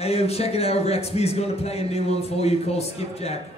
Hey, yo, check it out. Rexby's going to play a new one for you called Skipjack.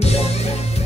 Yeah.